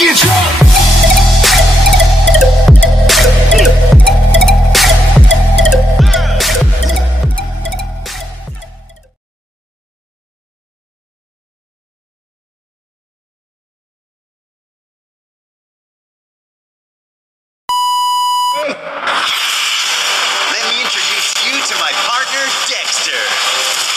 get drunk.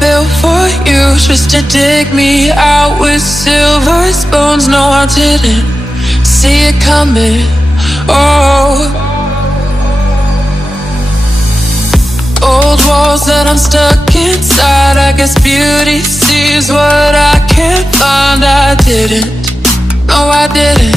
Built for you just to dig me out with silver spoons. No, I didn't see it coming. Oh, gold walls that I'm stuck inside. I guess beauty sees what I can't find. I didn't, no, I didn't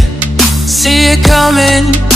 see it coming.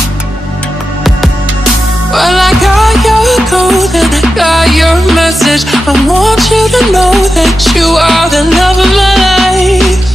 Well, I got your code and I got your message. I want you to know that you are the love of my life.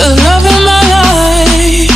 The love of my life.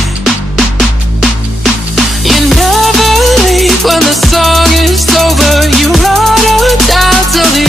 You never leave when the song is over. You ride or die till the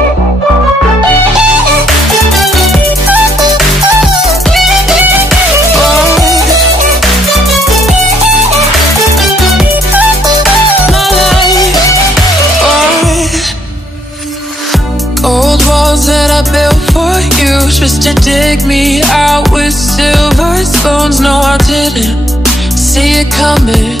just to dig me out with silver spoons. No, I didn't see it coming.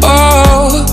Oh,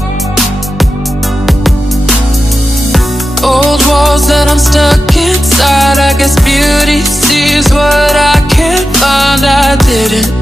old walls that I'm stuck inside. I guess beauty sees what I can't find. I didn't,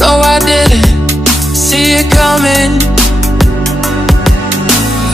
no, I didn't see it coming.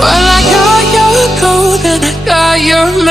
Well, I got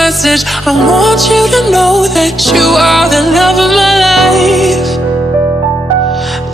message. I want you to know that you are the love of my life.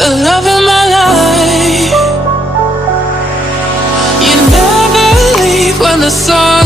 The love of my life. You never leave when the song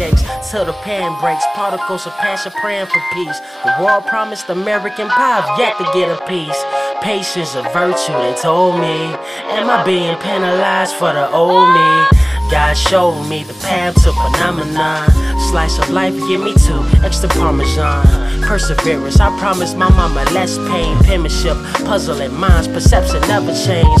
till the pan breaks. Particles of passion praying for peace. The world promised American pie, I've yet to get a piece. Patience a virtue, they told me. Am I being penalized for the old me? God showed me the path to phenomenon. Slice of life, give me two extra parmesan. Perseverance, I promised my mama less pain. Penmanship, puzzling minds, perception never change.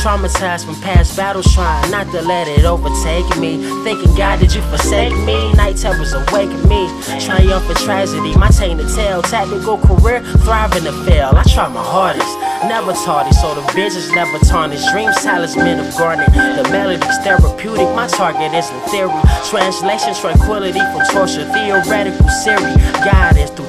Traumatized from past battles, trying not to let it overtake me. Thinking, God, did you forsake me? Night terrors awaken me. Triumphant tragedy, my tainted tale. Tactical career, thriving to fail. I try my hardest, never tardy, so the visions never tarnish. Dreams, talisman of garnet. The melody's therapeutic, my target is in theory. Translation, tranquility from torture, theoretical Siri. Guidance through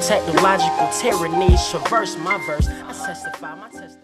technological tyrannies. Traverse my verse, I testify my testimony.